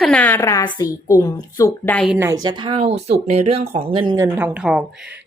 คนาราศีกุมสุขใดไหนจะเท่าสุขในเรื่องของเงินเงินทองทอง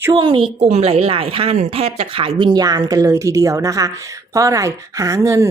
ช่วงนี้กลุ่มหลาย ๆ ท่าน แทบจะขายวิญญาณกันเลยทีเดียวนะคะ เพราะอะไรหาเงิน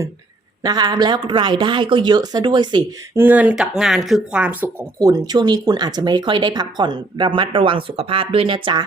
นะคะแล้วรายได้ก็เยอะซะด้วยสิ เงินกับงานคือความสุขของคุณ ช่วงนี้คุณอาจจะไม่ค่อยได้พักผ่อนระมัดระวังสุขภาพด้วยนะจ๊ะ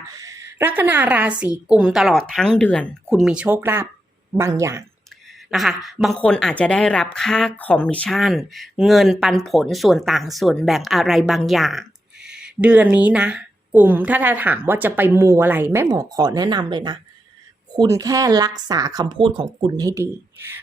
ลัคนาราศีกุมตลอดทั้งเดือน คุณมีโชคลาภบางอย่าง นะคะ บางคนอาจจะได้รับค่าคอมมิชชั่น เงินปันผลส่วนต่างส่วนแบ่งอะไรบางอย่าง เดือนนี้นะ กลุ่มถ้าถ้าถามว่าจะไปมูอะไรแม่หมอขอแนะนำเลยนะ คุณแค่รักษาคำพูดของคุณให้ดี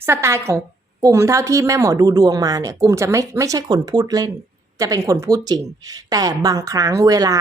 สไตล์ของกลุ่มเท่าที่แม่หมอดูดวงมาเนี่ย กลุ่มจะไม่ไม่ใช่คนพูดเล่น จะเป็นคนพูดจริง แต่บางครั้งเวลา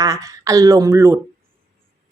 อารมณ์หลุด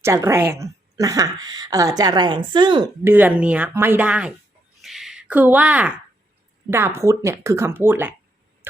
จะแรงนะคะจะแรงซึ่งเดือนนี้ไม่ได้ คือว่าดาวพุธเนี่ยคือคำพูดแหละ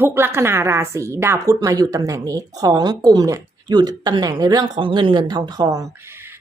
ทุกลัคนาราศีดาวพุธมาอยู่ตำแหน่งนี้ของกลุ่มเนี่ยอยู่ตำแหน่งในเรื่องของเงินเงินทองทอง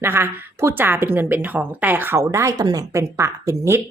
นะคะพูดจาเป็นเงินเป็นทอง แต่เขาได้ตำแหน่งเป็นปะเป็นนิด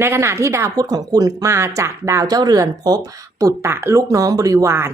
ในขณะที่ดาวพุธของคุณมาจากดาวเจ้าเรือนภพปุตตะลูกน้องบริวาร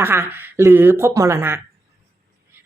นะคะ หรือภพมรณะ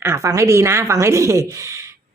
อ่าฟังให้ดีนะ ฟังให้ดี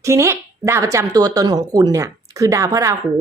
ทีนี้ดาวประจำตัวตนของคุณเนี่ย คือดาวพระราหู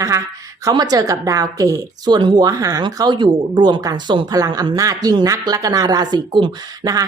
นะคะเขามาเจอกับดาวเกต ส่วนหัวหางเขาอยู่รวมกันทรงพลังอำนาจยิ่งนักลัคนาราศีกุมนะคะ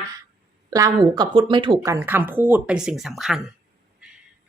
ราหูกับพุธไม่ถูกกันคำพูดเป็นสิ่งสำคัญ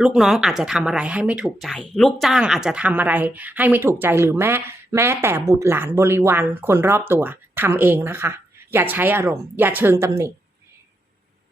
ลูกน้องอาจจะทำอะไรให้ไม่ถูกใจ ลูกจ้างอาจจะทำอะไรให้ไม่ถูกใจหรือแม้แม้แต่บุตรหลานบริวารคนรอบตัวทำเองนะคะ อย่าใช้อารมณ์ อย่าเชิงตำหนิ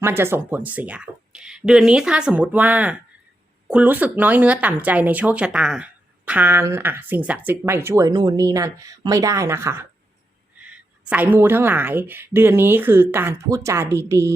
มันจะส่งผลเสีย เดือนนี้ถ้าสมมติว่า คุณรู้สึกน้อยเนื้อต่ำใจในโชคชะตา พานอะ สิ่งศักดิ์สิทธิ์ไม่ช่วยนู่นนี่นั่นไม่ได้นะคะ สายมูทั้งหลาย เดือนนี้คือการพูดจาดี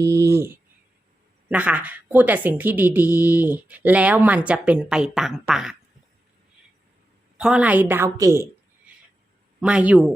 ๆนะคะ พูดแต่สิ่งที่ดีๆ แล้วมันจะเป็นไปตามปาก เพราะอะไรดาวเกตมาอยู่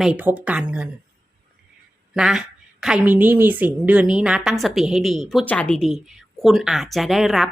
ในภพการเงิน นะ ใครมีหนี้มีสินเดือนนี้นะ ตั้งสติให้ดี พูดจาดีๆ คุณอาจจะได้รับ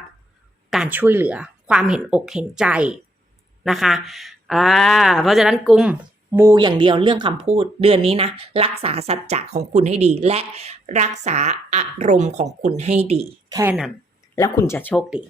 การช่วยเหลือ ความเห็นอกเห็นใจนะคะอ่าเพราะฉะนั้นกลุ่มมูอย่างเดียวเรื่องคำพูดเดือนนี้นะ รักษาสัจจะของคุณให้ดี และรักษาอารมณ์ของคุณให้ดี แค่นั้น แล้วคุณจะโชคดี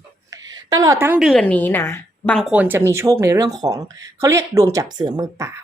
ตลอดทั้งเดือนนี้นะบางคนจะมีโชคในเรื่องของเขาเรียกดวงจับเสือมือเปล่า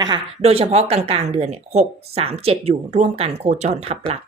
นะคะ โดยเฉพาะกลางๆเดือนเนี่ยหกสามเจ็ดอยู่ร่วมกันโคจรทับหลัก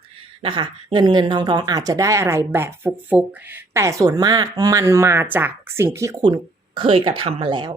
นะคะ เงินเงินทองทองอาจจะได้อะไรแบบฟุกฟุกๆ แต่ส่วนมากมันมาจากสิ่งที่คุณเคยกระทำมาแล้ว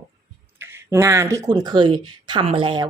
งานที่คุณเคยทำมาแล้ว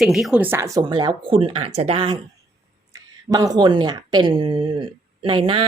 สิ่งที่คุณสะสมมาแล้วคุณอาจจะได้ บางคนเนี่ยเป็นในหน้า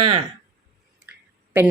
เป็น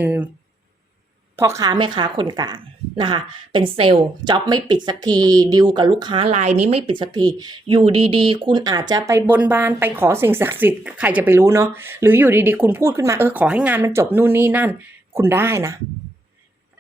พ่อค้าแม่ค้าคนกลาง นะคะ เป็นเซลล์จ็อบไม่ปิดสักทีดิวกับลูกค้ารายนี้ไม่ปิดสักที อยู่ดีๆ คุณอาจจะไปบนบานไปขอสิ่งศักดิ์สิทธิ์ใครจะไปรู้เนาะหรืออยู่ดีๆ คุณพูดขึ้นมาเออขอให้งานมันจบนู่นนี่นั่น คุณได้นะ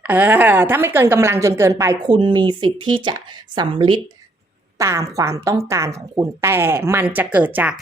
เออถ้าไม่เกินกำลังจนเกินไป คุณมีสิทธิ์ที่จะสำลิดตามความต้องการของคุณ แต่มันจะเกิดจาก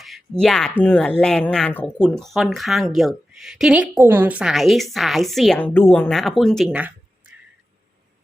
หยาดเหงื่อแรงงานของคุณค่อนข้างเยอะ ทีนี้กลุ่มสายสายเสี่ยงดวงนะเอาพูดจริงๆนะ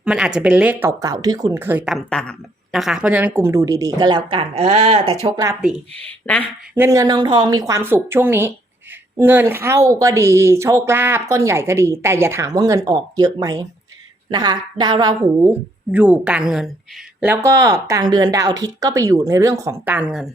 มันอาจจะเป็นเลขเก่าๆที่คุณเคยตามๆนะคะเพราะฉะนั้นกลุ่มดูดีๆ ก็แล้วกัน เออ แต่โชคลาภดีนะเงินเงินทองทองมีความสุขช่วงนี้ เงินเข้าก็ดีโชคลาภก้อนใหญ่ก็ดี แต่อย่าถามว่าเงินออกเยอะไหมนะคะ ดาวราหูอยู่การเงิน แล้วก็กลางเดือนดาวอาทิตย์ก็ไปอยู่ในเรื่องของการเงิน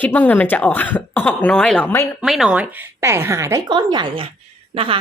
คิดว่าเงินมันจะออกออกน้อยเหรอไม่ไม่น้อย แต่หาได้ก้อนใหญ่ไงนะคะ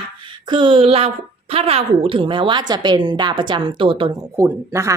คือรา พระราหูถึงแม้ว่าจะเป็นดาวประจำตัวตนของคุณนะคะ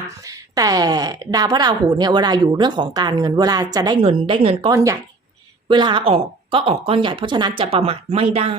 แต่ดาวพระราหูเนี่ยเวลาอยู่เรื่องของการเงิน เวลาจะได้เงินได้เงินก้อนใหญ่ เวลาออกก็ออกก้อนใหญ่ เพราะฉะนั้นจะประมาทไม่ได้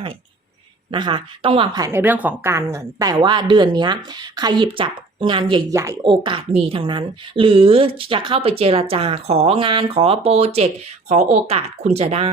นะคะ ต้องวางแผนในเรื่องของการเงิน แต่ว่าเดือนนี้ใครหยิบจับงานใหญ่ ๆ โอกาสมีทั้งนั้น หรือจะเข้าไปเจราจาของานขอโปรเจกต์ขอโอกาสคุณจะได้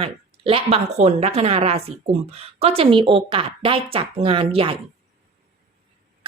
และบางคนลัคนาราศีกุมก็จะมีโอกาสได้จับงานใหญ่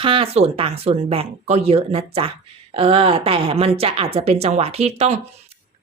ค่าส่วนต่างส่วนแบ่งก็เยอะนะจ๊ะเออแต่มันจะอาจจะเป็นจังหวะที่ต้อง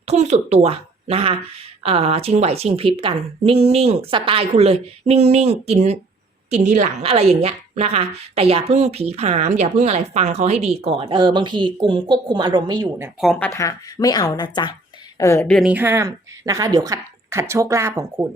ทุ่มสุดตัวนะคะเอ่อชิงไหวชิงพริบกัน นิ่งๆสไตล์คุณเลย นิ่งๆกินกินทีหลังอะไรอย่างเงี้ยนะคะ แต่อย่าเพิ่งผีผาม อย่าเพิ่งอะไรฟังเขาให้ดีก่อนเออบางทีกลุ่มควบคุมอารมณ์ไม่อยู่เนี่ยพร้อมปะทะไม่เอานะจ๊ะเออเดือนนี้ห้ามนะคะ เดี๋ยวขัดขัดโชคลาภของคุณ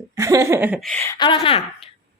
เอาละค่ะ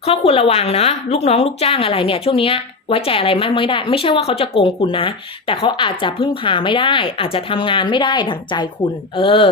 ข้อควรระวังนะ ลูกน้องลูกจ้างอะไรเนี่ย ช่วงนี้ไว้ใจอะไรไม่ไม่ได้ ไม่ใช่ว่าเขาจะโกงคุณนะ แต่เขาอาจจะพึ่งพาไม่ได้ อาจจะทำงานไม่ได้ดั่งใจคุณ เออ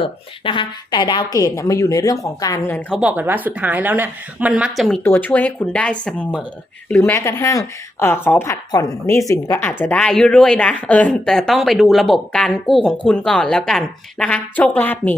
นะคะ แต่ดาวเกตเนี่ยมาอยู่ในเรื่องของการเงินเขาบอกกันว่าสุดท้ายแล้วเนี่ยมันมักจะมีตัวช่วยให้คุณได้เสมอ หรือแม้กระทั่งออขอผัดผ่อนหนี้สินก็อาจจะได้ยู่ด้วยนะเออแต่ต้องไปดูระบบการกู้ของคุณก่อนแล้วกันนะคะ โชคลาภมี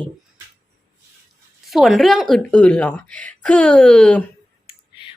ส่วนเรื่องอื่นๆหรอ คือ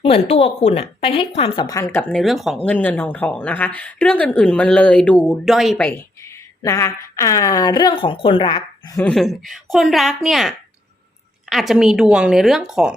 เหมือนตัวคุณอะไปให้ความสัมพันธ์กับในเรื่องของเงินเงินทองทองนะคะ เรื่องอื่นๆมันเลยดูด้อยไปนะคะอ่าเรื่องของคนรัก คนรักเนี่ยอาจจะมีดวงในเรื่องของ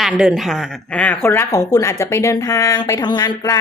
การเดินทางอ่าคนรักของคุณอาจจะไปเดินทางไปทำงานไกล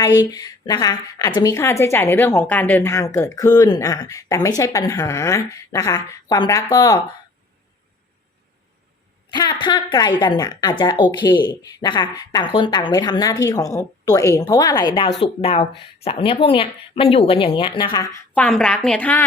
นะคะ อาจจะมีค่าใช้จ่ายในเรื่องของการเดินทางเกิดขึ้นอ่าแต่ไม่ใช่ปัญหานะคะ ความรักก็ ถ้าถ้าไกลกันเนี่ยอาจจะโอเคนะคะ ต่างคนต่างไปทำหน้าที่ของตัวเอง เพราะว่าอะไรดาวศุกร์ดาวเสาร์เนี่ยพวกเนี้ยมันอยู่กันอย่างเงี้ยนะคะ ความรักเนี่ยถ้า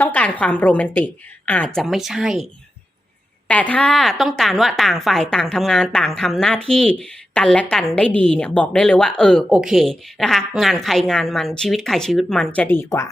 ต้องการความโรแมนติกอาจจะไม่ใช่ แต่ถ้าต้องการว่าต่างฝ่ายต่างทำงานต่างทำหน้าที่กันและกันได้ดีเนี่ยบอกได้เลยว่า เออโอเคนะคะ งานใครงานมันชีวิตใครชีวิตมันจะดีกว่า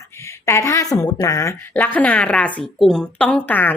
แต่ถ้าสมมตินะลัคนาราศีกุมต้องการ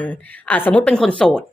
สมมติเป็นคนโสด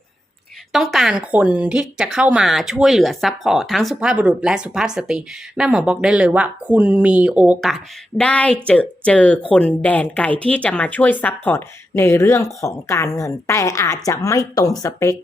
ต้องการคนที่จะเข้ามาช่วยเหลือซัพพอร์ตทั้งสุภาพบุรุษและสุภาพสตรี แม่หมอบอกได้เลยว่า คุณมีโอกาสได้เจอเจอคนแดนไกลที่จะมาช่วยซัพพอร์ตในเรื่องของการเงิน แต่อาจจะไม่ตรงสเปค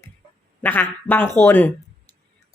นะคะ บางคน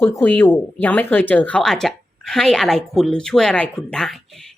คุยคุยอยู่ยังไม่เคยเจอเขาอาจจะ ให้อะไรคุณหรือช่วยอะไรคุณได้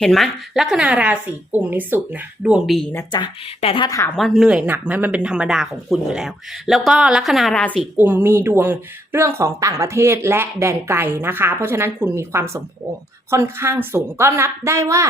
เห็นไหมลัคนาราศีกุมนี่สุดนะดวงดีนะจ๊ะแต่ถ้าถามว่าเหนื่อยหนักไหมมันเป็นธรรมดาของคุณอยู่แล้ว แล้วก็ลัคนาราศีกุมมีดวงเรื่องของต่างประเทศและแดนไกลนะคะ เพราะฉะนั้นคุณมีความสมพงค่อนข้างสูงก็นับได้ว่า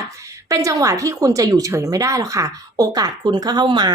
เป็นจังหวะที่คุณจะอยู่เฉยไม่ได้หรอกค่ะ โอกาสคุณเข้ามา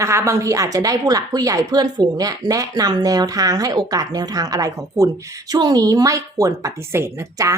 นะคะ บางทีอาจจะได้ผู้หลักผู้ใหญ่เพื่อนฝูงเนี่ยแนะนำแนวทางให้โอกาสแนวทางอะไรของคุณ ช่วงนี้ไม่ควรปฏิเสธนะจ๊ะ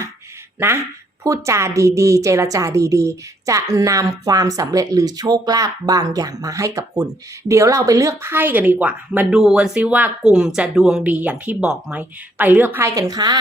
นะพูดจาดีๆ เจรจาดีๆ จะนำความสำเร็จหรือโชคลาภบางอย่างมาให้กับคุณ เดี๋ยวเราไปเลือกไพ่กันดีกว่า มาดูกันซิว่ากลุ่มจะดวงดีอย่างที่บอกไหม ไปเลือกไพ่กันค่ะ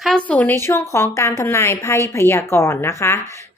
เข้าสู่ในช่วงของการทำนายไพ่พยากรณ์นะคะ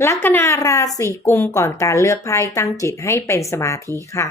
ลัคนาราศีกุมก่อนการเลือกไพ่ตั้งจิตให้เป็นสมาธิค่ะ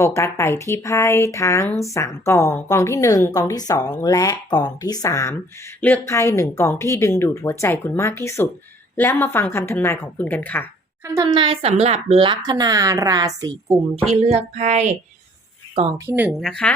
โฟกัสไปที่ไพ่ทั้ง 3กอง กองที่ 1 กองที่ 2 และกองที่ 3 เลือกไพ่หนึ่งกองที่ดึงดูดหัวใจคุณมากที่สุด แล้วมาฟังคำทำนายของคุณกันค่ะคำทำนายสำหรับลัคนาราศีกุมที่เลือกไพ่กองที่ 1 นะคะ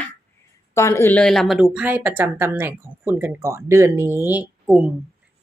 ก่อนอื่นเลยเรามาดูไพ่ประจำตำแหน่งของคุณกันก่อนเดือนนี้กลุ่ม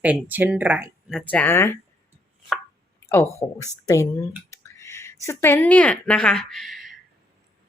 เป็นเช่นไรนะจ๊ะ โอ้โหสเตนสเตนเนี่ยนะคะ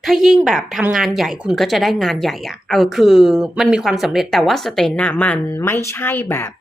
ถ้ายิ่งแบบทำงานใหญ่คุณก็จะได้งานใหญ่อะเออคือมันมีความสำเร็จแต่ว่าสเตนน่ะมันไม่ใช่แบบ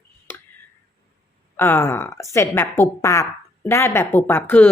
เออเสร็จแบบปุบปับได้แบบปุบปับคือ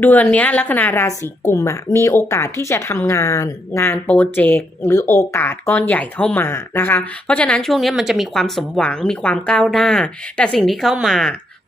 เดือนเนี้ยลัคนาราศีกุมอะมีโอกาสที่จะทำงานงานโปรเจกต์หรือโอกาสก้อนใหญ่เข้ามานะคะ เพราะฉะนั้นช่วงนี้มันจะมีความสมหวังมีความก้าวหน้า แต่สิ่งที่เข้ามา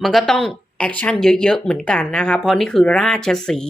มันก็ต้อง แอคชั่นเยอะๆเหมือนกันนะคะเพราะนี่คือราชสี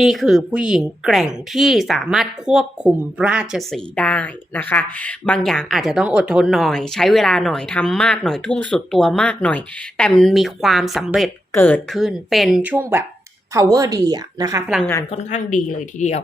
นี่คือผู้หญิงแกร่งที่สามารถควบคุมราชสีได้นะคะ บางอย่างอาจจะต้องอดทนหน่อย ใช้เวลาหน่อยทำมากหน่อยทุ่มสุดตัวมากหน่อย แต่มันมีความสำเร็จเกิดขึ้นเป็นช่วงแบบ power ดีอะนะคะ พลังงานค่อนข้างดีเลยทีเดียว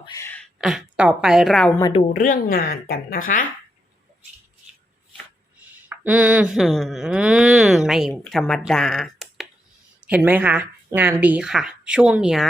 อะต่อไปเรามาดูเรื่องงานกันนะคะอืมไม่ธรรมดา เห็นไหมคะ งานดีค่ะ ช่วงเนี้ย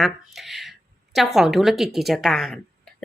เจ้าของธุรกิจกิจการ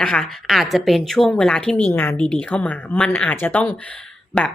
นะคะ อาจจะเป็นช่วงเวลาที่มีงานดีๆ เข้ามา มันอาจจะต้องแบบ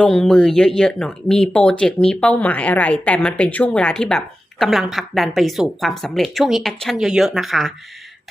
ลงมือเยอะๆหน่อย มีโปรเจกต์มีเป้าหมายอะไร แต่มันเป็นช่วงเวลาที่แบบกำลังผลักดันไปสู่ความสำเร็จช่วงนี้แอคชั่นเยอะๆนะคะ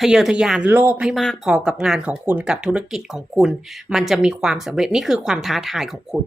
ทะเยอทะยานโลภให้มากพอกับงานของคุณกับธุรกิจของคุณ มันจะมีความสำเร็จนี่คือความท้าทายของคุณ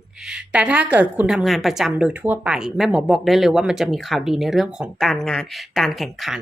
แต่ถ้าเกิดคุณทำงานประจำโดยทั่วไป แม่หมอบอกได้เลยว่ามันจะมีข่าวดีในเรื่องของการงานการแข่งขัน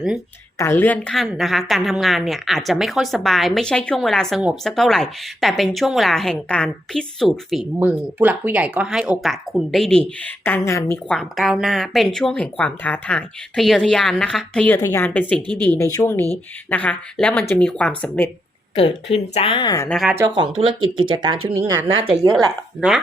การเลื่อนขั้นนะคะ การทำงานเนี่ยอาจจะไม่ค่อยสบาย ไม่ใช่ช่วงเวลาสงบสักเท่าไหร่ แต่เป็นช่วงเวลาแห่งการพิสูจน์ฝีมือ ผู้หลักผู้ใหญ่ก็ให้โอกาสคุณได้ดี การงานมีความก้าวหน้า เป็นช่วงแห่งความท้าทายทะเยอทะยานนะคะทะเยอทะยานเป็นสิ่งที่ดีในช่วงนี้นะคะ แล้วมันจะมีความสำเร็จเกิดขึ้นจ้านะคะ เจ้าของธุรกิจกิจการช่วงนี้งานน่าจะเยอะแหละนะ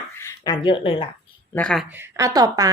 งานเยอะเลยล่ะนะคะอะต่อไป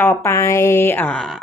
ต่อไปอ่า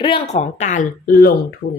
เรื่องของการลงทุน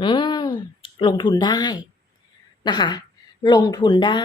อืมลงทุนได้นะคะ ลงทุนได้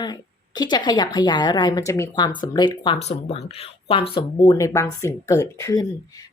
คิดจะขยับขยายอะไรมันจะมีความสำเร็จความสมหวัง ความสมบูรณ์ในบางสิ่งเกิดขึ้น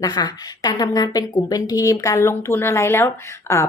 นะคะ การทำงานเป็นกลุ่มเป็นทีม การลงทุนอะไรแล้ว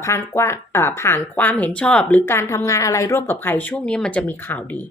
ผ่านกว่าผ่านความเห็นชอบ หรือการทำงานอะไรร่วมกับใครช่วงนี้มันจะมีข่าวดี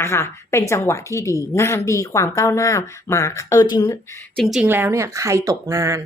นะคะ เป็นจังหวะที่ดี งานดีความก้าวหน้ามาเออจริงจริง ๆ แล้วเนี่ยใครตกงาน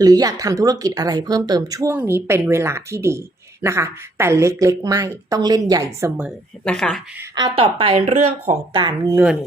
หรืออยากทำธุรกิจอะไรเพิ่มเติมช่วงนี้เป็นเวลาที่ดีนะคะ แต่เล็กๆไม่ต้องเล่นใหญ่เสมอนะคะเอาต่อไปเรื่องของการเงิน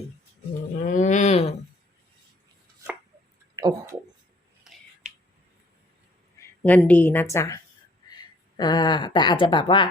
อืมโอ้โหเงินดีนะจ๊ะอ่าแต่อาจจะแบบว่า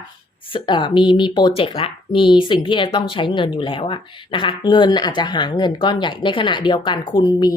มีมีโปรเจกต์ละมีสิ่งที่จะต้องใช้เงินอยู่แล้วอะนะคะ เงินอาจจะหาเงินก้อนใหญ่ ในขณะเดียวกันคุณมี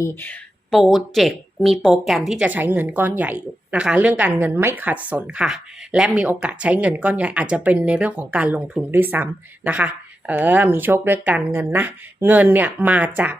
โปรเจกต์มีโปรแกรมที่จะใช้เงินก้อนใหญ่อยู่นะคะ เรื่องการเงินไม่ขัดสนค่ะ และมีโอกาสใช้เงินก้อนใหญ่ อาจจะเป็นในเรื่องของการลงทุนด้วยซ้ำนะคะ เออ มีโชคเรื่องการเงินนะ เงินเนี่ยมาจาก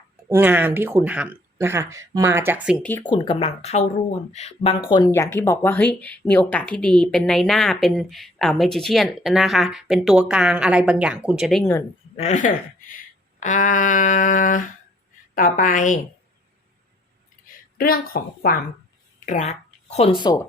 งานที่คุณทำ นะคะ มาจากสิ่งที่คุณกำลังเข้าร่วม บางคนอย่างที่บอกว่าเฮ้ยมีโอกาสที่ดีเป็นในหน้าเป็นเอ่อเมจิเชียนนะคะ เป็นตัวกลางอะไรบางอย่างคุณจะได้เงินนะอ่าต่อไป เรื่องของความรักคนโสด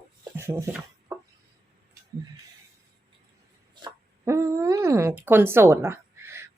คนโสดเหรอ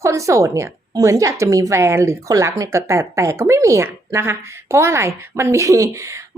คนโสดเนี่ย เหมือนอยากจะมีแฟนหรือคนรักเนี่ยก็แต่แต่ก็ไม่มีอะนะคะ เพราะว่าอะไรมันมี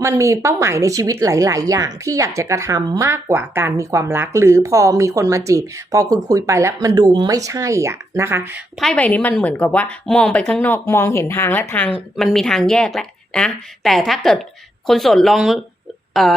มันมีเป้าหมายในชีวิตหลาย ๆ อย่างที่อยากจะกระทำมากกว่าการมีความรัก หรือพอมีคนมาจีบ พอคุยคุยไปแล้วมันดูไม่ใช่อะนะคะไพ่ใบนี้มันเหมือนกับว่ามองไปข้างนอกมองเห็นทางและทางมันมีทางแยกแล้วนะแต่ถ้าเกิดคนโสดลอง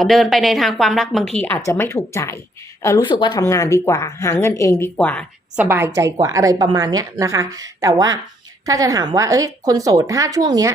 เดินไปในทางความรักบางทีอาจจะไม่ถูกใจรู้สึกว่าทำงานดีกว่า หาเงินเองดีกว่า สบายใจกว่าอะไรประมาณเนี้ยนะคะ แต่ว่าถ้าจะถามว่า เอ้ย คนโสดถ้าช่วงเนี้ย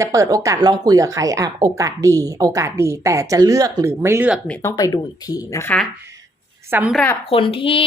จะเปิดโอกาสลองคุยกับใครอะโอกาสดี โอกาสดี แต่จะเลือกหรือไม่เลือกเนี่ยต้องไปดูอีกทีนะคะสำหรับคนที่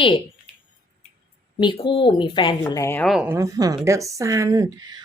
มีคู่มีแฟนอยู่แล้วเดอะซัน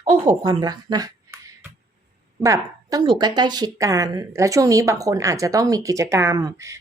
โอ้โห ความรักนะ แบบ ต้องอยู่ใกล้ๆชิดกัน และช่วงนี้บางคนอาจจะต้องมีกิจกรรม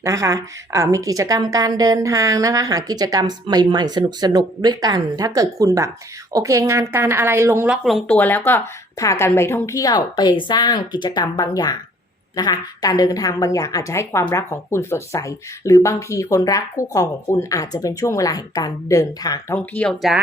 นะคะะมีกิจกรรมการเดินทางนะคะ หากิจกรรมใหม่ๆ สนุกๆด้วยกัน ถ้าเกิดคุณแบบ โอเคงานการอะไรลงล็อกลงตัว แล้วก็พากันไปท่องเที่ยวไปสร้างกิจกรรมบางอย่าง นะคะ การเดินทางบางอย่างอาจจะให้ความรักของคุณสดใส หรือบางทีคนรักคู่ครองของคุณอาจจะเป็นช่วงเวลาแห่งการเดินทางท่องเที่ยวจ้า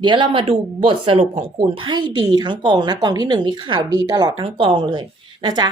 เดี๋ยวเรามาดูบทสรุปของคุณไพ่ดีทั้งกองนะกองที่หนึ่งนี่ข่าวดีตลอดทั้งกองเลยนะจ๊ะ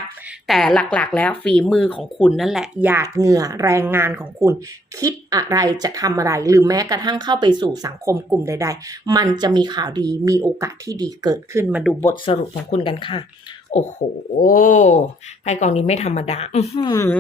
แต่หลักๆแล้วฝีมือของคุณนั่นแหละหยาดเหงื่อแรงงานของคุณ คิดอะไรจะทำอะไร หรือแม้กระทั่งเข้าไปสู่สังคมกลุ่มใด ๆ มันจะมีข่าวดีมีโอกาสที่ดีเกิดขึ้นมาดูบทสรุปของคุณกันค่ะ โอ้โหไพ่กองนี้ไม่ธรรมดาอือหือ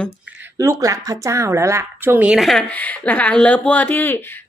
ลูกรักพระเจ้าแล้วล่ะ ช่วงนี้นะนะคะเลิฟเวอร์ที่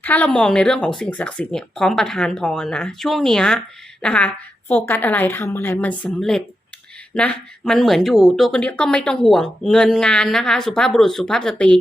ถ้าเรามองในเรื่องของสิ่งศักดิ์สิทธิ์เนี่ยพร้อมประทานพรนะ ช่วงเนี้ยนะคะ โฟกัสอะไรทำอะไรมันสำเร็จนะ มันเหมือนอยู่ตัวคนเดียวก็ไม่ต้องห่วง เงินงานนะคะ สุภาพบุรุษสุภาพสตรี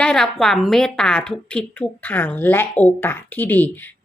ได้รับความเมตตาทุกทิศทุกทางและโอกาสที่ดี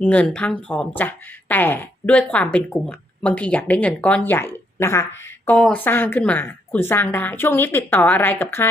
เงินพังพร้อมจ้ะแต่ด้วยความเป็นกลุ่มอะบางทีอยากได้เงินก้อนใหญ่ นะคะ ก็สร้างขึ้นมาคุณสร้างได้ ช่วงนี้ติดต่ออะไรกับใคร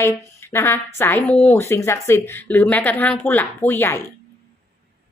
นะคะ สายมูสิ่งศักดิ์สิทธิ์หรือแม้กระทั่งผู้หลักผู้ใหญ่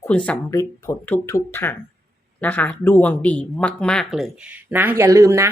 คุณสำฤทธิ์ผลทุกๆทางนะคะ ดวงดีมากๆเลยนะ อย่าลืมนะ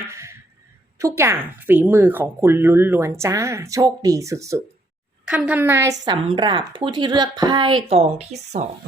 ทุกอย่างฝีมือของคุณลุ้นล้วนจ้า โชคดีสุดๆคำทำนายสำหรับผู้ที่เลือกไพ่กองที่สอง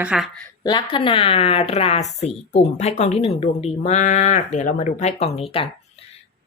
นะคะ ลัคนาราศีกลุ่มไพ่กองที่หนึ่งดวงดีมาก เดี๋ยวเรามาดูไพ่กองนี้กัน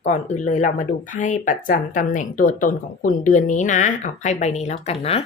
ก่อนอื่นเลยเรามาดูไพ่ประจำตำแหน่งตัวตนของคุณเดือนนี้นะ เอาไพ่ใบนี้แล้วกันนะ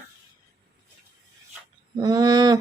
อืม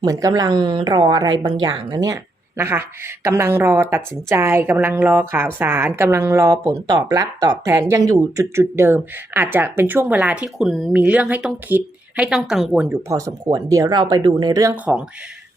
เหมือนกำลังรออะไรบางอย่างนะเนี่ยนะคะกำลังรอตัดสินใจกำลังรอข่าวสารกำลังรอผลตอบรับตอบแทนยังอยู่จุดจุดเดิม อาจจะเป็นช่วงเวลาที่คุณมีเรื่องให้ต้องคิด ให้ต้องกังวลอยู่พอสมควร เดี๋ยวเราไปดูในเรื่องของ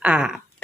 อ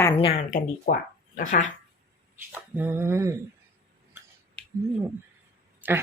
การงานกันดีกว่านะคะ อืมอืมอะ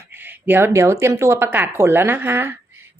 เดี๋ยวเดี๋ยวเตรียมตัวประกาศผลแล้วนะคะ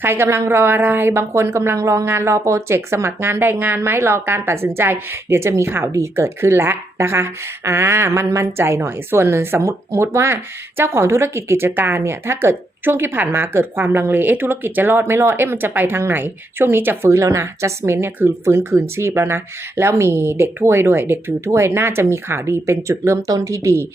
ใครกำลังรออะไร บางคนกำลังรองานรอโปรเจกต์สมัครงานได้งานไหมรอการตัดสินใจ เดี๋ยวจะมีข่าวดีเกิดขึ้นแล้วนะคะอ่ามันมั่นใจหน่อย ส่วนสมมติสมมติว่าเจ้าของธุรกิจกิจการเนี่ย ถ้าเกิด ช่วงที่ผ่านมาเกิดความลังเล เอ๊ะธุรกิจจะรอดไม่รอด เอ๊ะมันจะไปทางไหน ช่วงนี้จะฟื้นแล้วนะ justment เนี่ยคือฟื้นคืนชีพแล้วนะ แล้วมีเด็กถ้วยด้วย เด็กถือถ้วยน่าจะมีข่าวดีเป็นจุดเริ่มต้นที่ดี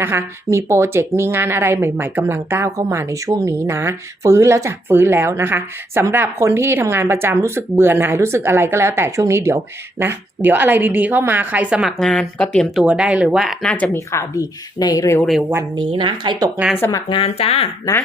นะคะ มีโปรเจกต์มีงานอะไรใหม่ ๆกำลังก้าวเข้ามาในช่วงนี้นะ ฟื้นแล้วจ้ะฟื้นแล้วนะคะสำหรับคนที่ทำงานประจำรู้สึกเบื่อหน่ายรู้สึกอะไรก็แล้วแต่ช่วงนี้เดี๋ยวนะเดี๋ยวอะไรดีๆ เข้ามาใครสมัครงานก็เตรียมตัวได้เลยว่าน่าจะมีข่าวดีในเร็วๆวันนี้นะ ใครตกงานสมัครงานจ้านะ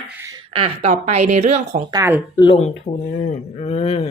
อะต่อไปในเรื่องของการลงทุน อืม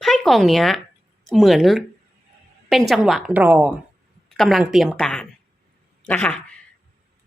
ไพ่กองเนี้ย เหมือนเป็นจังหวะรอกำลังเตรียมการนะคะ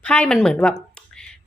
ไพ่มันเหมือนแบบ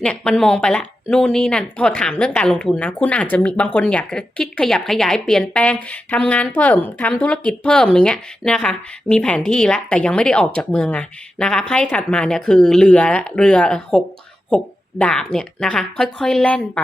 เนี่ยมันมองไปแล้วนู่นนี่นั่นพอถามเรื่องการลงทุนนะ คุณอาจจะมีบางคนอยากคิดขยับขยายเปลี่ยนแปลงทำงานเพิ่มทำธุรกิจเพิ่มอย่างเงี้ยนะคะ มีแผนที่แล้วแต่ยังไม่ได้ออกจากเมืองอะนะคะไพ่ถัดมาเนี่ยคือเรือเรือหกหกดาบเนี่ยนะคะ ค่อยๆแล่นไป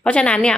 เพราะฉะนั้นเนี่ย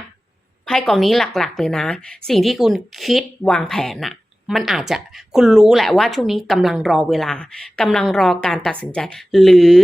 ไพ่กองนี้หลักๆเลยนะ สิ่งที่คุณคิดวางแผนอะ มันอาจจะคุณรู้แหละว่าช่วงนี้กำลังรอเวลากำลังรอการตัดสินใจ หรือ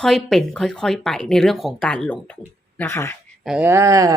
ค่อยเป็นค่อยๆไปในเรื่องของการลงทุนนะคะ เออ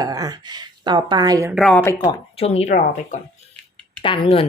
ต่อไปรอไปก่อน ช่วงนี้รอไปก่อน การเงิน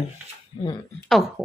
อืมโอ้โห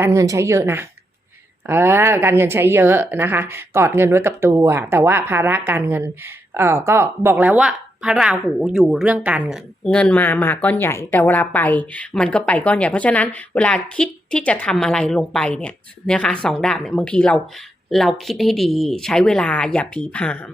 การเงินใช้เยอะนะเออการเงินใช้เยอะนะคะ กอดเงินไว้กับตัว แต่ว่าภาระการเงิน เอ่อก็บอกแล้วว่า พระราหูอยู่เรื่องการเงิน เงินมามาก้อนใหญ่ แต่เวลาไปมันก็ไปก้อนใหญ่ เพราะฉะนั้นเวลาคิดที่จะทำอะไรลงไปเนี่ยนะคะสองดาบเนี่ยบางทีเราเราคิดให้ดีใช้เวลาอย่าผีผาม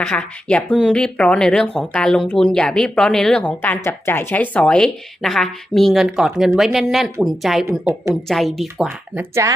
นะคะ อย่าเพิ่งรีบร้อนในเรื่องของการลงทุน อย่ารีบร้อนในเรื่องของการจับจ่ายใช้สอยนะคะ มีเงินกอดเงินไว้แน่น ๆ อุ่นใจอุ่นอกอุ่นใจดีกว่านะจ๊ะ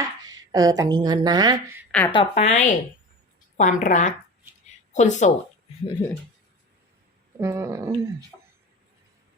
เออแต่มีเงินนะ อ่าต่อไป ความรัก คนโสด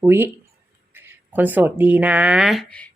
อุ๊ย คนโสดดีนะ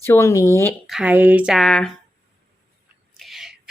ช่วงนี้ใครจะ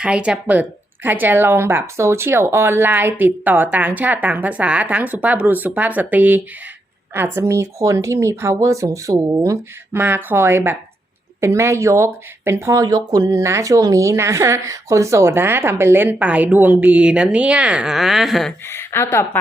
ใครจะเปิด ใครจะลองแบบโซเชียลออนไลน์ ติดต่อต่างชาติต่างภาษาทั้งสุภาพบุรุษสุภาพสตรีอาจจะมีคนที่มี power สูงสูงมาคอยแบบ เป็นแม่ยก เป็นพ่อยกคุณนะช่วงนี้นะ คนโสดนะทำเป็นเล่นไปดวงดีนะเนี่ยอ่าเอาต่อไป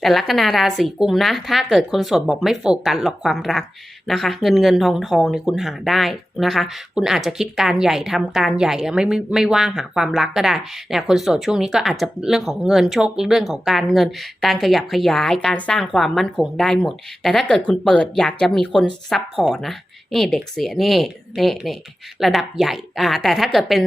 แต่ลัคนาราศีกุมนะ ถ้าเกิดคนโสดบอกไม่โฟกัสหรอกความรักนะคะ เงินเงินทองทองเนี่ยคุณหาได้นะคะ คุณอาจจะคิดการใหญ่ทำการใหญ่ไม่ไม่ไม่ว่างหาความรักก็ได้เนี่ยคนโสดช่วงนี้ก็อาจจะเรื่องของเงินโชคเรื่องของการเงิน การขยับขยายการสร้างความมั่นคงได้หมด แต่ถ้าเกิดคุณเปิดอยากจะมีคนซับพอร์ตนะนี่เด็กเสียนี่นี่นี่ระดับใหญ่อ่าแต่ถ้าเกิดเป็น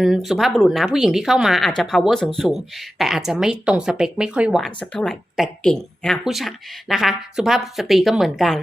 สุภาพบุรุษนะผู้หญิงที่เข้ามาอาจจะ power สูงสูงแต่อาจจะไม่ตรงสเปคไม่ค่อยหวานสักเท่าไหร่แต่เก่งอ่าผู้ชายนะคะ สุภาพสตรีก็เหมือนกัน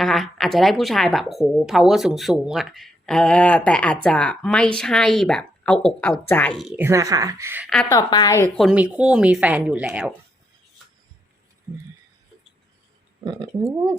นะคะ อาจจะได้ผู้ชายแบบโห power สูงสูงอะเออแต่อาจจะไม่ใช่แบบเอาอกเอาใจนะคะอะต่อไปคนมีคู่มีแฟนอยู่แล้ว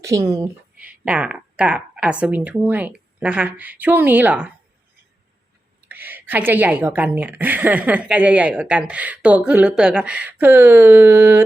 คิงดาบกับอัศวินถ้วย นะคะ ช่วงนี้เหรอใครจะใหญ่กว่ากันเนี่ย ใครจะใหญ่กว่ากัน ตัวคือหรือตัวก็คือ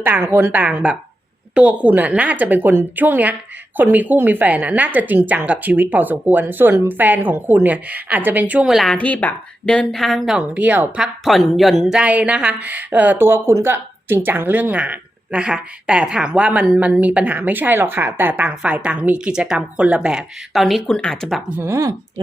ต่างคนต่างแบบ ตัวคุณอะน่าจะเป็นคนช่วงเนี้ย คนมีคู่มีแฟนอะน่าจะจริงจังกับชีวิตพอสมควร ส่วนแฟนของคุณเนี่ย อาจจะเป็นช่วงเวลาที่แบบ เดินทางท่องเที่ยว พักผ่อนหย่อนใจนะคะเอ่อตัวคุณก็จริงจังเรื่องงาน นะคะ แต่ถามว่ามันมันมีปัญหาไม่ใช่หรอกค่ะ แต่ต่างฝ่ายต่างมีกิจกรรมคนละแบบ ตอนนี้คุณอาจจะแบบื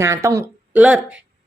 งานต้องเลิศ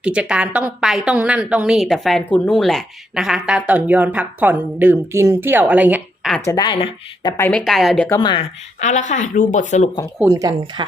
กิจการต้องไปต้องนั่นต้องนี่ แต่แฟนคุณนู่นแหละนะคะตาตอนยอนพักผ่อนดื่มกินเที่ยวอะไรเงี้ยอาจจะได้นะ แต่ไปไม่ไกลเดี๋ยวก็มา เอาละค่ะ ดูบทสรุปของคุณกันค่ะ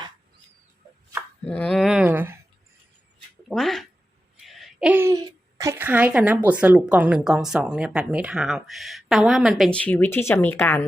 อืมว่าเอ๊ คล้ายๆ กันนะบทสรุปกองหนึ่งกองสองเนี่ยแปดไม้เท้าแปลว่ามันเป็นชีวิตที่จะมีการ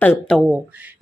เติบโต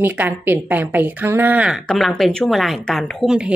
มีการเปลี่ยนแปลงไปข้างหน้ากำลังเป็นช่วงเวลาแห่งการทุ่มเท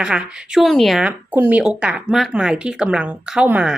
นะคะ ช่วงเนี้ยคุณมีโอกาสมากมายที่กำลังเข้ามา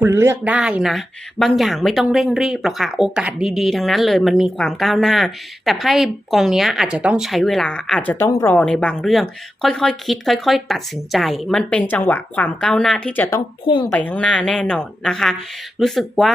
คุณเลือกได้นะ บางอย่างไม่ต้องเร่งรีบหรอกค่ะ โอกาสดีๆ ทั้งนั้นเลยมันมีความก้าวหน้า แต่ไพ่กองนี้อาจจะต้องใช้เวลาอาจจะต้องรอในบางเรื่อง ค่อยๆคคิด ค่อย ๆ ตัดสินใจ มันเป็นจังหวะความก้าวหน้าที่จะต้องพุ่งไปข้างหน้าแน่นอนนะคะ รู้สึกว่า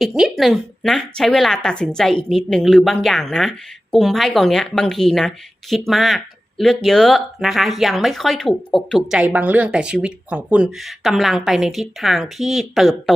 อีกนิดหนึ่งนะใช้เวลาตัดสินใจอีกนิดหนึ่งหรือบางอย่างนะ กลุ่มไพ่กองนี้บางทีนะ คิดมาก เลือกเยอะนะคะ ยังไม่ค่อยถูกอกถูกใจบางเรื่องแต่ชีวิตของคุณกำลังไปในทิศทางที่เติบโต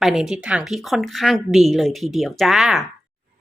ไปในทิศทางที่ค่อนข้างดีเลยทีเดียวจ้า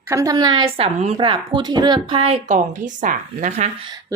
คำทำนายสำหรับผู้ที่เลือกไพ่กองที่สามนะคะ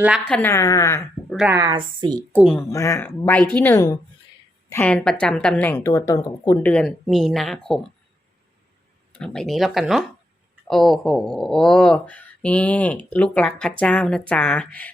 ลัคนาราศีกลุ่มมาใบที่หนึ่งแทนประจำตำแหน่งตัวตนของคุณเดือนมีนาคมใบนี้แล้วกันเนาะโอ้โห นี่ลูกรักพระเจ้านะจ๊ะ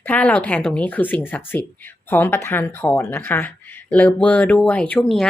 ถ้าเราแทนตรงนี้คือสิ่งศักดิ์สิทธิ์พร้อมประทานพรนะคะ เลิฟเวอร์ด้วย ช่วงนี้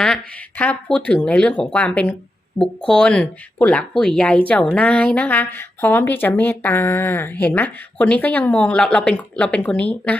ถ้าพูดถึงในเรื่องของความเป็นบุคคล ผู้หลักผู้ใหญ่เจ้านายนะคะ พร้อมที่จะเมตตาเห็นไหมคนนี้ก็ยังมองเราเราเป็นเราเป็นคนนี้นะ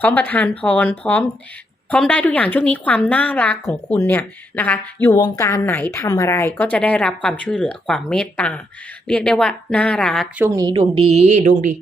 พร้อมประทานพร พร้อม พร้อมได้ทุกอย่างช่วงนี้ความน่ารักของคุณเนี่ยนะคะ อยู่วงการไหนทำอะไรก็จะได้รับความช่วยเหลือความเมตตา เรียกได้ว่าน่ารักช่วงนี้ดวงดีดวงดี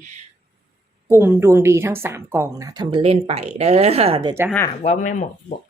กลุ่มดวงดีทั้งสามกองนะทำเป็นเล่นไปเด้อเดี๋ยวจะหาว่าแม่หมอบอก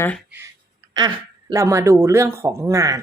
นะอะเรามาดูเรื่องของงาน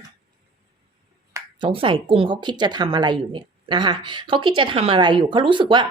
สงสัยกลุ่มเขาคิดจะทำอะไรอยู่เนี่ยนะคะเขาคิดจะทำอะไรอยู่เขารู้สึกว่า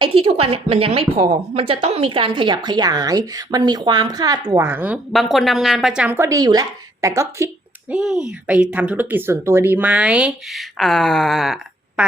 ไอ้ที่ทุกวันเนี่ยมันยังไม่พอ มันจะต้องมีการขยับขยาย มันมีความคาดหวัง บางคนทำงานประจำก็ดีอยู่แล้ว แต่ก็คิดนี่ไปทำธุรกิจส่วนตัวดีไหมอ่าไป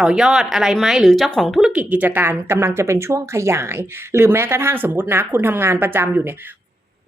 ต่อยอดอะไรไหมหรือเจ้าของธุรกิจกิจการกำลังจะเป็นช่วงขยาย หรือแม้กระทั่งสมมตินะ คุณทำงานประจำอยู่เนี่ย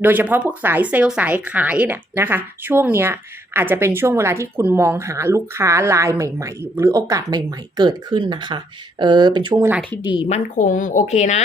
โดยเฉพาะพวกสายเซลล์สายขายเนี่ยนะคะ ช่วงเนี้ยอาจจะเป็นช่วงเวลาที่คุณมองหาลูกค้ารายใหม่ ๆ อยู่ หรือโอกาสใหม่ ๆ เกิดขึ้นนะคะ เออ เป็นช่วงเวลาที่ดีมั่นคงโอเคนะ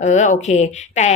เออโอเค แต่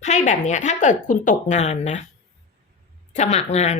ไพ่แบบเนี้ย ถ้าเกิดคุณตกงานนะ สมัครงาน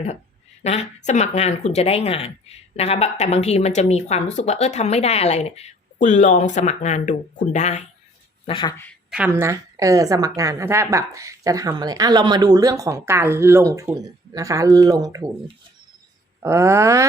นะสมัครงานคุณจะได้งานนะคะบะแต่บางทีมันจะมีความรู้สึกว่าเออทำไม่ได้อะไรเนี่ย คุณลองสมัครงานดูคุณได้นะคะ ทำนะเออสมัครงานนะถ้าแบบจะทำอะไรอะเรามาดูเรื่องของการลงทุนนะคะ ลงทุนเอ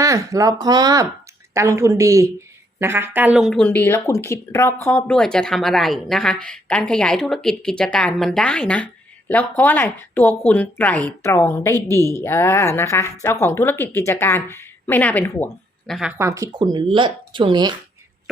อรอบคอบ การลงทุนดีนะคะ การลงทุนดีแล้วคุณคิดรอบคอบด้วยจะทำอะไรนะคะ การขยายธุรกิจกิจการมันได้นะแล้วเพราะอะไรตัวคุณไตร่ตรองได้ดีเออนะคะ เจ้าของธุรกิจกิจการไม่น่าเป็นห่วงนะคะ ความคิดคุณเลิศช่วงนี้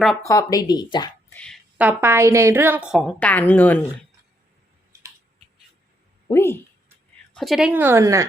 รอบคอบได้ดีจ้ะ ต่อไปในเรื่องของการเงิน อุ้ยเขาจะได้เงินน่ะ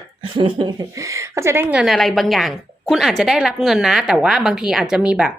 เขาจะได้เงินอะไรบางอย่าง คุณอาจจะได้รับเงินนะ แต่ว่าบางทีอาจจะมีแบบ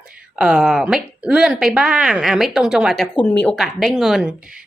เอ่อไม่เลื่อนไปบ้างอ่าไม่ตรงจังหวะแต่คุณมีโอกาสได้เงิน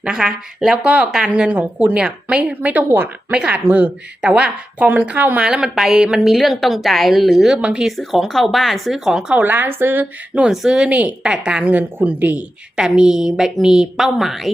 นะคะ แล้วก็การเงินของคุณเนี่ยไม่ไม่ต้องห่วงไม่ขาดมือ แต่ว่าพอมันเข้ามาแล้วมันไปมันมีเรื่องต้องจ่ายหรือบางทีซื้อของเข้าบ้าน ซื้อของเข้าร้านซื้อนู่นซื้อนี่แต่การเงินคุณดี แต่มีแบมีเป้าหมาย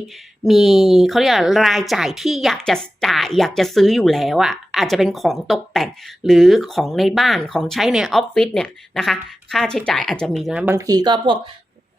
มีเขาเรียกอะไรรายจ่ายที่อยากจะจ่ายอยากจะซื้ออยู่แล้วอะ่ะอาจจะเป็นของตกแต่งหรือของในบ้านของใช้ในออฟฟิศเนี่ยนะคะค่าใช้จ่ายอาจจะมีนะบางทีก็พวก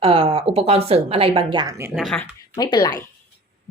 เอ่ออุปกรณ์เสริมอะไรบางอย่างเนี่ยนะคะ ไม่เป็นไร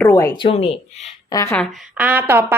รวยช่วงนี้นะคะอ่าต่อไป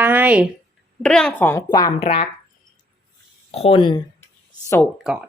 เรื่องของความรัก คนโสดก่อน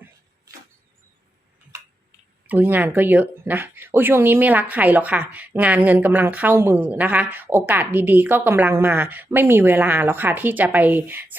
อุ้ยงานก็เยอะนะโอ้ช่วงนี้ไม่รักใครหรอกค่ะ งานเงินกำลังเข้ามือนะคะ โอกาสดีๆ ก็กำลังมาไม่มีเวลาหรอกค่ะ ที่จะไป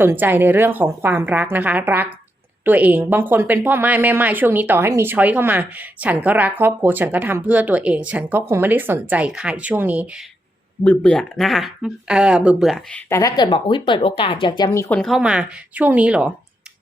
สนใจในเรื่องของความรักนะคะ รักตัวเอง บางคนเป็นพ่อไม้แม่ไม้ช่วงนี้ต่อให้มีช้อยเข้ามา ฉันก็รักครอบครัวฉันก็ทำเพื่อตัวเอง ฉันก็คงไม่ได้สนใจใครช่วงนี้เบื่อเบื่อๆนะคะเออเบื่อเบื่อๆแต่ถ้าเกิดบอกอุ้ยเปิดโอกาสอยากจะมีคนเข้ามาช่วงนี้หรอ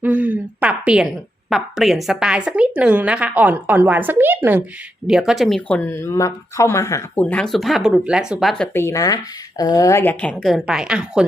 อืม ปรับเปลี่ยน ปรับเปลี่ยนสไตล์สักนิดหนึ่งนะคะ อ่อนอ่อนหวานสักนิดหนึ่งเดี๋ยวก็จะมีคนมาเข้ามาหาคุณทั้งสุภาพบุรุษและสุภาพสตรีนะ เออ อย่าแข็งเกินไปอะคน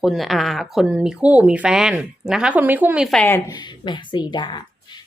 คนอ่าคนมีคู่มีแฟนนะคะ คนมีคู่มีแฟนแหมสีดา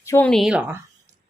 ช่วงนี้เหรอ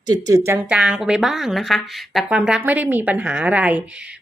จืดๆจางๆไปบ้างนะคะ แต่ความรักไม่ได้มีปัญหาอะไร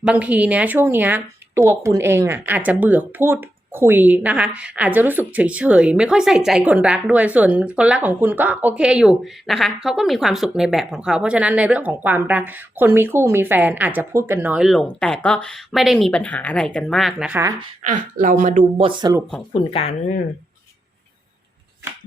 บางทีเนี้ยช่วงเนี้ยตัวคุณเองอะอาจจะเบื่อพูด คุยนะคะ อาจจะรู้สึกเฉยๆ ไม่ค่อยใส่ใจคนรักด้วยส่วนคนรักของคุณก็โอเคอยู่นะคะเขาก็มีความสุขในแบบของเขา เพราะฉะนั้นในเรื่องของความรัก คนมีคู่มีแฟนอาจจะพูดกันน้อยลง แต่ก็ไม่ได้มีปัญหาอะไรกันมากนะคะอะเรามาดูบทสรุปของคุณกัน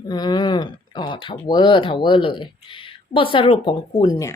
อืมอ๋อทาวเวอร์ทาวเวอร์เลย บทสรุปของคุณเนี่ย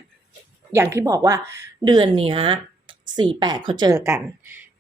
อย่างที่บอกว่าเดือนเนี้ยสี่แปดเขาเจอกัน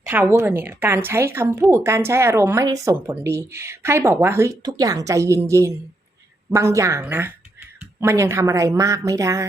ทาวเวอร์เนี่ยการใช้คำพูดการใช้อารมณ์ไม่ได้ส่งผลดีไพ่บอกว่าเฮ้ยทุกอย่างใจเย็นๆ บางอย่างนะ มันยังทำอะไรมากไม่ได้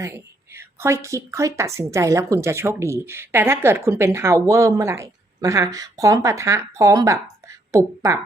ค่อยคิดค่อยตัดสินใจแล้วคุณจะโชคดี แต่ถ้าเกิดคุณเป็นทาวเวอร์เมื่อไหร่นะคะพร้อมปะทะพร้อมแบบปุบปรับ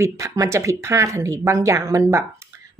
ผิดมันจะผิดพลาดทันทีบางอย่างมันแบบ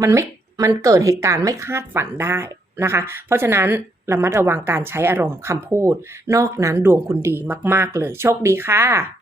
มันไม่มันเกิดเหตุการณ์ไม่คาดฝันได้ นะคะ เพราะฉะนั้นระมัดระวังการใช้อารมณ์คำพูด นอกนั้นดวงคุณดีมาก ๆ เลย โชคดีค่ะ